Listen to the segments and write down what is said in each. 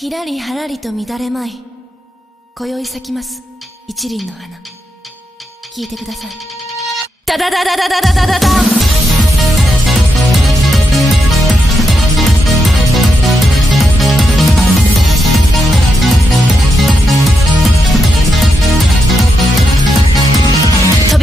ひらりはらりと乱れまい。今宵咲きます、一輪の花。聞いてください。ダダダダダダダダダダ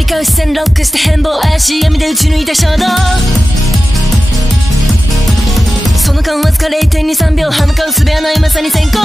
交う視線ロックして変貌怪しい闇で打ち抜いた衝動その間わずか0.23秒歯向かうすべはない。まさに先行いっそ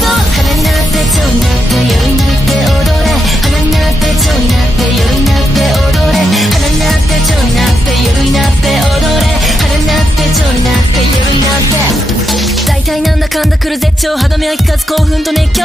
花になって蝶になって夜になって踊れ花になって蝶になって夜になって踊れ花になって蝶になって夜になって踊れ花になって蝶になって夜になって大体なんだかんだ来る絶頂歯止めは効かず興奮と熱狂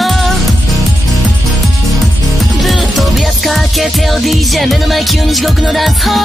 飛びやすかけてよ DJ 目の前急に地獄のダンスホー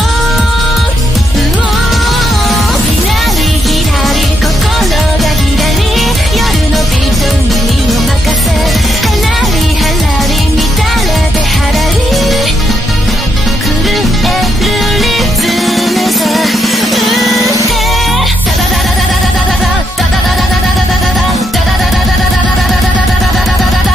ル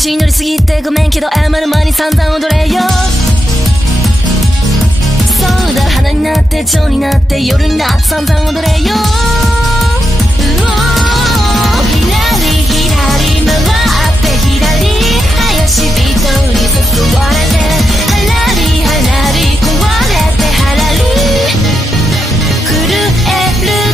子乗りすぎてごめんけど謝る前に散々踊れよ。そうだ花になって蝶になって夜になって散々踊れよ。